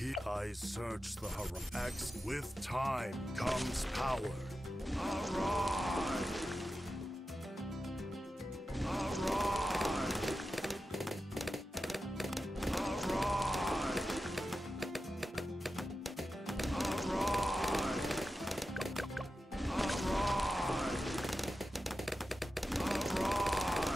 He I search the horizon. With time comes power.